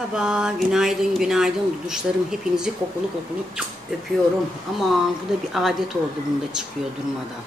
Merhaba, günaydın, günaydın. Duşlarım hepinizi kokulu kokulu öpüyorum. Ama bu da bir adet oldu bunda çıkıyor durmadan.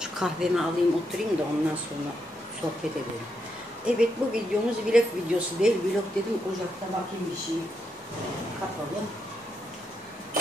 Şu kahvemi alayım oturayım da ondan sonra sohbet edelim. Evet bu videomuz vlog videosu değil. Vlog dedim ocakta bakayım bir şey. Kapalı.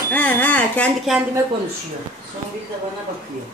He he kendi kendime konuşuyor. Songül de bana bakıyor.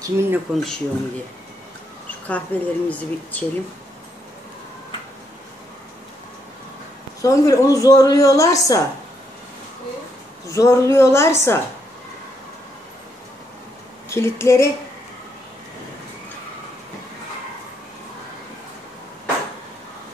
Kiminle konuşuyorum diye. Şu kahvelerimizi bir içelim. Songül onu zorluyorlarsa zorluyorlarsa kilitleri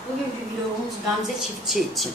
Bugünkü vlogumuz Gamze Çiftçi için.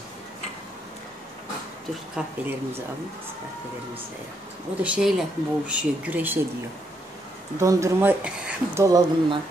Dur kahvelerimizi alayım. Kahvelerimizi yaptım. O da şeyle boğuşuyor, güreş ediyor. Dondurma dolabından.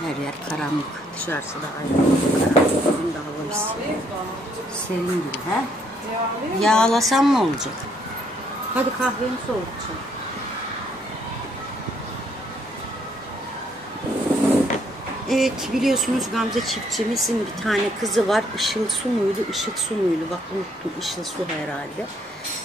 Her yer karanlık. Dışarısı da ayrı. Bugün de hava serin gibi. He? Yağlasam mı olacak? Hadi kahveni soğutacağım. Evet biliyorsunuz Gamze çiftçimizin bir tane kızı var. Işıl su muydu, ışık su muydu? Bak unuttum Işıl su herhalde.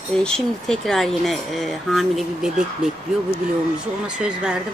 Ee, şimdi tekrar yine e, hamile bir bebek bekliyor bu vlogumuzu. Ona söz verdim.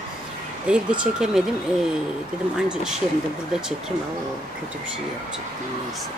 Evde çekemedim. Ee, dedim anca iş yerinde burada çekeyim. Oo, kötü bir şey yapacaktım neyse.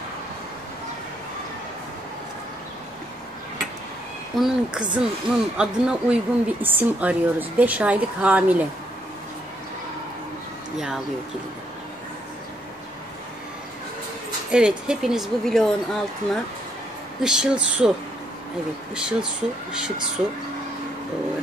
Onun kızının adına uygun bir isim arıyoruz. 5 aylık hamile. Yağlıyor kilidi. Evet, hepiniz bu vlogun altına Işıl Su. Evet, Işıl Su, Işık Su.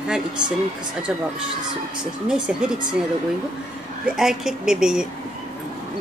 Her ikisinin kız acaba Işıl Su ikisi. Neyse her ikisine de uygun. Ve erkek bebeği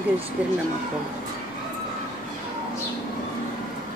gözlerimle mahvoldu.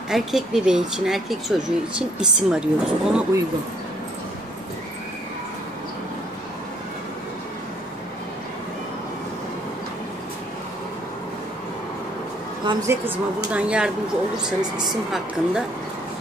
Erkek bebeği için, erkek çocuğu için isim arıyoruz. Ona uygun. Gamze kızıma buradan yardımcı olursanız isim hakkında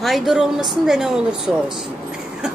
Haydar olmasın da ne olursa olsun.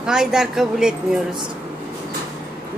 Haydar kabul etmiyoruz.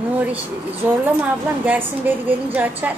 Nuri zorlama ablam gelsin beri gelince açar.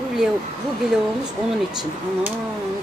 Bu, vlog, bu vlogumuz onun için. Aman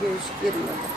gözlüklerim bak.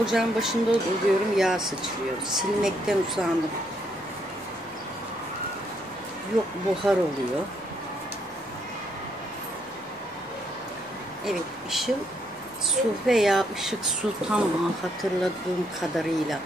Ocağın başında duruyorum yağ sıçrıyor. Silmekten usandım. Yok buhar oluyor. Evet, ışıl su veya ışık su tam hatırladığım kadarıyla.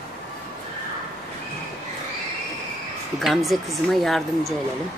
Gamze kızıma yardımcı olalım.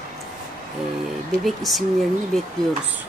Ee, bebek isimlerini bekliyoruz.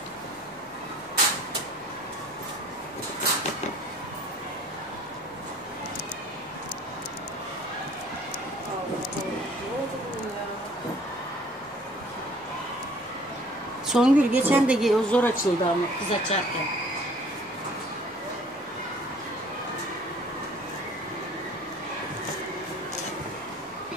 Songül geçen de zor açıldı ama kız açarken.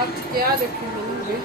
Artık yağ döküyorum bir.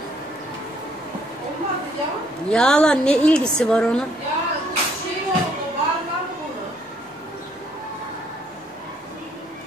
Olmadı ya. Yağla ne ilgisi var onun? Ya şey oldu var lan bunu.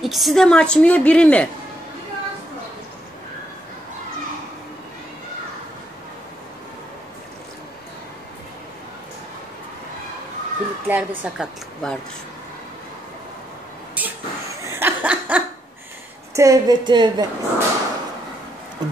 İkisi de mi açmıyor biri mi? Kilitlerde sakatlık vardır. tövbe tövbe.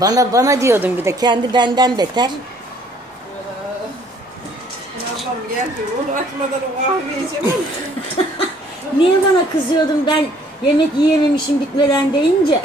Bana bana diyordun bir de kendi benden beter. Ablam geldi. Onu açmadan o kahve içemem. Niye bana kızıyordun ben yemek yiyememişim bitmeden deyince?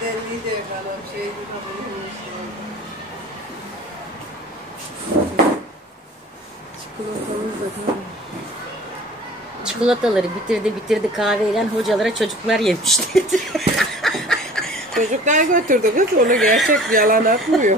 Deli de kalan şey haberimiz Çikolatamız da tamam. Çikolataları bitirdi bitirdi kahveyle hocalara çocuklar yemiş dedi. Çocuklar götürdü kız onu gerçek yalan atmıyor.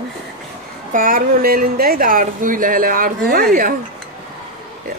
Faruk'un elindeydi Arzu'yla hele Arzu var ya.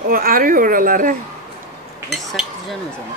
O arıyor oraları. E, saklayacaksın o zaman.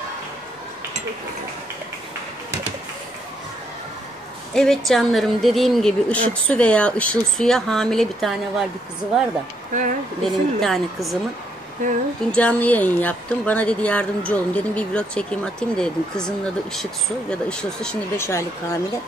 Evet canlarım dediğim gibi ışık su veya ışıl suya hamile bir tane var bir kızı var da. He, Benim bir mi? tane kızımın. He. Dün canlı yayın yaptım. Bana dedi yardımcı olun. Dedim bir vlog çekeyim atayım da dedim. Kızının adı Işık Su ya da Işıl Su. Şimdi 5 aylık hamile.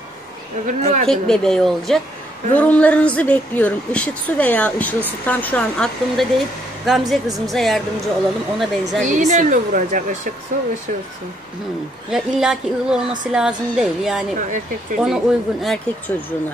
Öbürünün Erkek bebeği olacak. Yorumlarınızı bekliyorum. Işık Su veya Işıl Su tam şu an aklımda değil. Gamze kızımıza yardımcı olalım. Ona benzer bir İğne mi vuracak ışık su ışıl su? Hı. Ya illaki ığlı olması lazım değil. Yani Ha, ona uygun erkek çocuğuna.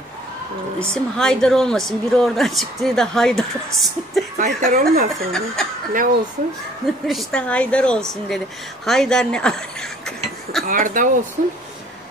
İsim Haydar olmasın. Biri oradan çıktığı da Haydar olsun dedi. Haydar olmasın mı? Ne olsun? işte Haydar olsun dedi. Haydar ne alaka? Arda olsun.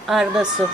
Arda Su.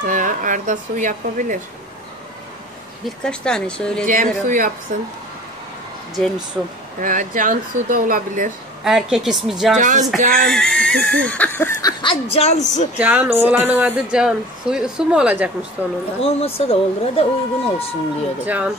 Ha, Arda su yapabilir. Birkaç tane söylediler. Cem su yapsın. Cem Su. Ha, Can su da olabilir. Erkek ismi Can Cansız. Can. Cansu. Can oğlanın adı Can. Su, su mu olacakmış sonunda? Olmasa da olur. da uygun olsun diyordu. Can.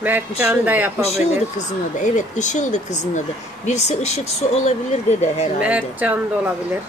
Mert Can da Işıldı yapabilir. kızın adı. Evet Işıldı kızın adı. Birisi Işık Su olabilir dedi herhalde. Mert Can da olabilir.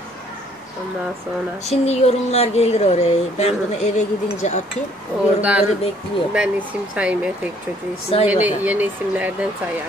Ondan sonra Şimdi yorumlar gelir oraya. Ben bunu eve gidince atayım. oradan Yorumları bekliyor. ben isim sayayım erkek çocuğu isim. Say yeni, bakalım. yeni isimlerden sayayım.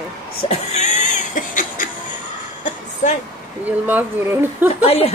Sen Yılmaz Burun. Ali,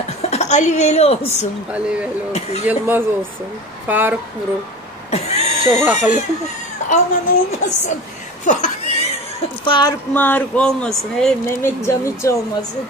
Ali Veli olsun. Ali Veli olsun. Yılmaz olsun. Faruk Burun. Çok akıllı. Aman olmasın. Faruk Maruk olmasın. Hele Mehmet Can hiç olmasın.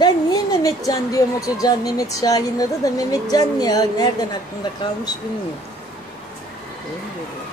Ben niye Mehmet Can diyorum o çocuğa Mehmet Şahin adı da Mehmet Can ne ya? Nereden aklımda kalmış bilmiyorum.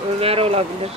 Ömer olabilir.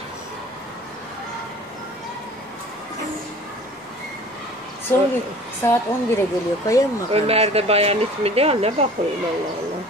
Son bir saat 11'e geliyor. Koyayım mı? Ömer de bayan ismi değil. Ne bakıyorum Allah Allah.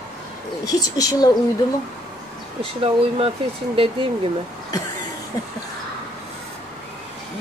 Hiç Işıl'a uydu mu? Işığa uyması için dediğim gibi.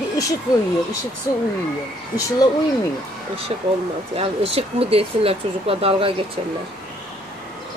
Bir ışık uyuyor, ışıksı uyuyor. Işıl'a uymuyor. Işık olmaz. Yani ışık mı desinler çocukla dalga geçerler.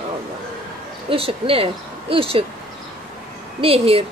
Allah. Işık ne? Işık. Nehir.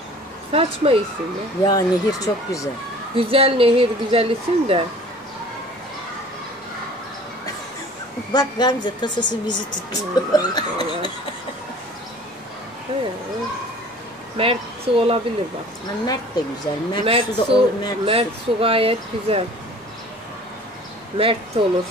Saçma isim ya. Ya nehir çok güzel. Güzel nehir güzel isim de. Bak Gamze tasası bizi tuttu. Mert su olabilir bak. Ha, Mert de güzel. Mert, Mert su da su, olur. Mert, Mert, su gayet güzel. Mert de olur.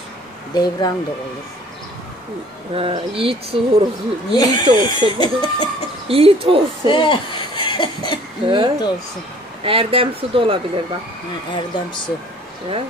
Devran da olur. Ha, yiğit su olur. Yiğit olsun. yiğit olsun. Yiğit olsun. Erdem su da olabilir bak. Ha, Erdem su. Ha?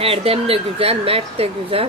Erdem de güzel, Mert de güzel.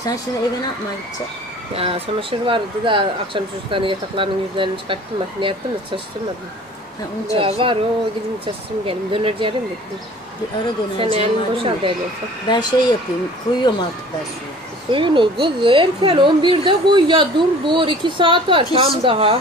Sen şimdi eve ne yapmaya gideceksin? Ya çamaşır vardı da akşam çocukların yataklarının yüzlerini çıkarttım. Makine yaptım da çalıştırmadım. Ha, onu Ya var o gidin çalıştırayım gelin. Dönerci da gidin. Bir ara Sen dönerciğim elini boşalt mi? öyle olsa. Ben şey yapayım. Koyuyorum artık ben suyu. Suyunu kız erken 11'de koy ya dur dur 2 saat var tam daha.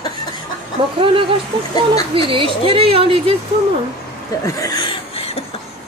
Makarna kaç dakikalık veriyor? İş tereyağı yiyeceğiz tamam.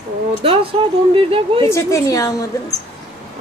o daha saat 11'de koy. Peçete niye almadınız?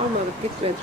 Almadık gitmedik.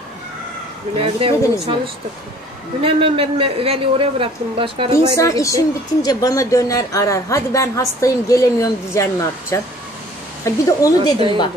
Dün Ha, evde gitmediniz mi? çalıştık. Dün hemen ben Veli oraya bıraktım. Başka İnsan işin bitince bana döner arar. Hadi ben hastayım gelemiyorum diyeceksin ne yapacaksın? Ha bir de onu dedim bak.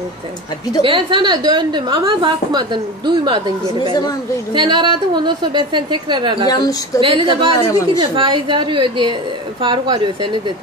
Ha bir de Ben sana döndüm ama bakmadın, duymadın geri ne beni. zaman duydum Sen ben? aradın ondan sonra ben seni tekrar aradım. Yanlışlıkla Beni de kadını bana dedi ki de aramamışım. faiz arıyor diye Faruk arıyor seni dedi.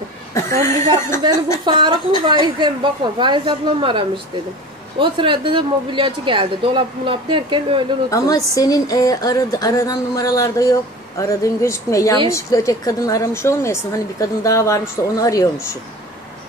Ben bir baktım beni bu Faruk mu faizden bakma faiz ablam aramış dedim. O sırada da mobilyacı geldi. Dolap mulap derken öyle unuttum. ama senin e, aradı, aranan numaralarda yok. Aradığın gözükmüyor. Yanlışlıkla öteki kadın aramış olmayasın. Hani bir kadın daha varmış da onu arıyormuşum.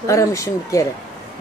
Aramışım bir kere.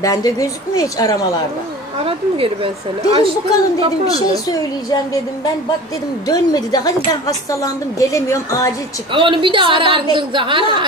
Bende gözükmüyor hiç aramalarda. Aradım geri ben seni. Dedim Açtım, bu kadın dedim bir şey kapandı. söyleyeceğim dedim. Ben bak dedim dönmedi de hadi ben hastalandım gelemiyorum acil çık. Ama onu bir daha Sabah arardın Ya,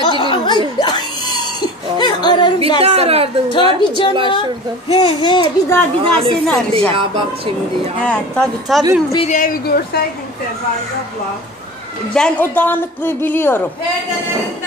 acilim. Ararım Bir ben daha sana. arardın Tabii canım. He he bir daha bir daha seni arayacağım. Ya bak şimdi ya. He tabii tabii. Dün bir evi görseydin Faiz abla. Ben o dağınıklığı biliyorum. Perdelerinde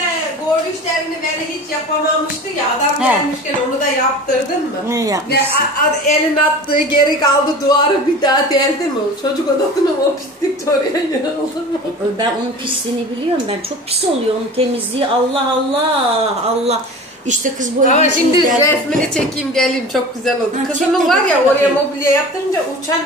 borcu işlerini beni hiç yapamamıştı ya. Adam He. gelmişken onu da yaptırdın mı? Ne yapmışsın? Ve a- a- elin attığı geri kaldı duvarı bir daha deldi mi? Çocuk odasının o pislik oraya yığıldı mı? Ben onun pisliğini biliyorum. Ben çok pis oluyor onun temizliği. Allah Allah Allah. İşte kız bu Ama evin şimdi resmini çekeyim geleyim çok güzel oldu. Ha, Kızımın çek de var ya oraya bakayım. mobilya yaptırınca uçan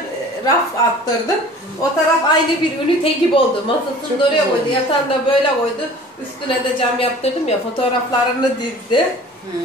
raf attırdım. O taraf aynı bir ünite gibi oldu. Masasını oraya güzel koydu. Yatağını da böyle koydu. Üstüne de cam yaptırdım ya fotoğraflarını dizdi. Hı.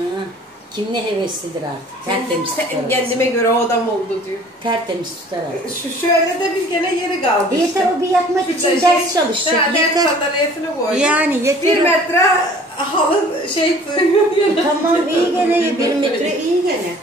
Kim ne heveslidir artık. Tertemiz tutar. Kendime göre odam oldu diyor. Tertemiz tutar artık. Şu şöyle de bir gene yeri kaldı işte. Yeter o bir yatmak için Şurada ders şey- çalışacak. Ha, ders Yeter. sandalyesini koydum. Yani yeter Bir o- metre halı şey sığıyor. ya. Tamam iyi gene bir metre iyi gene.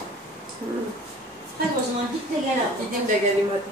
Hadi o zaman git de gel abla. Gideyim de geleyim hadi.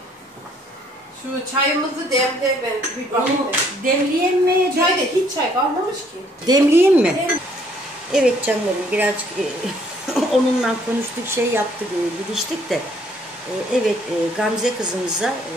Şu çayımızı demle ben bir bakayım. Onu demleyemeye Çay da hiç çay kalmamış ki. Demleyeyim mi? Evet canlarım birazcık e, onunla konuştuk şey yaptık e, gidiştik de e, evet e, Gamze kızımıza e,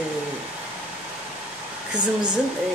kızımızın e,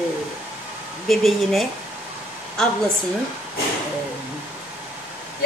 bebeğine ablasının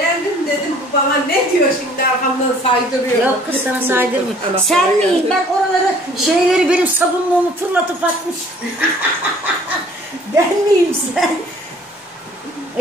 Geldim dedim bu bana ne diyor şimdi arkamdan saydırıyor. yok kız sana saydırmıyor. Sen miyim? Ben oraları şeyleri benim sabunluğumu fırlatıp atmış. ben miyim sen?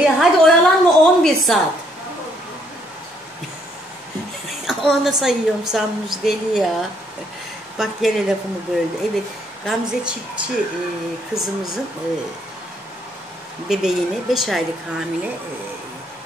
Ya hadi oyalanma 11 saat. Ona sayıyorum sanmış deli ya. Bak gene lafımı böldü. Evet Gamze Çiftçi e, kızımızın e, bebeğini 5 aylık hamile e,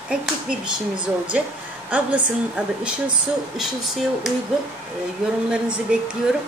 erkek bebişimiz olacak. Ablasının adı Işıl Su. Işıl Su'ya uygun e, yorumlarınızı bekliyorum.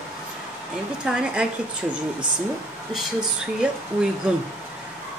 E, bir tane erkek çocuğu ismi. Işıl Su'ya uygun.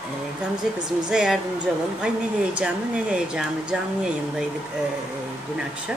E, Gamze kızımıza yardımcı olalım. Ay ne heyecanlı ne heyecanlı. Canlı yayındaydık e, e, dün akşam.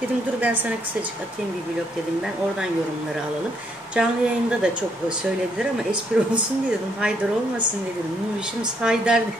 Dedim dur ben sana kısacık atayım bir blog dedim ben oradan yorumları alalım. Canlı yayında da çok söylediler ama espri olsun diye dedim. Haydar olmasın diye dedim. Nurişimiz Haydar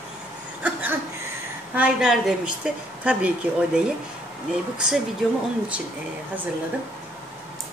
Haydar demişti. Tabii ki o değil. E, bu kısa videomu onun için e, hazırladım.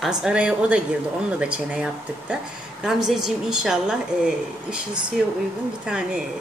Az araya o da girdi. Onunla da çene yaptık da. Gamzeciğim inşallah e, Işıl Su'ya uygun bir tane e,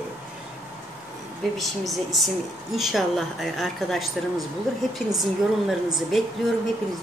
bebişimize isim inşallah e, arkadaşlarımız bulur. Hepinizin yorumlarınızı bekliyorum. Hepinizi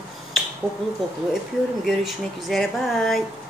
kokulu kokulu öpüyorum. Görüşmek üzere. Bye.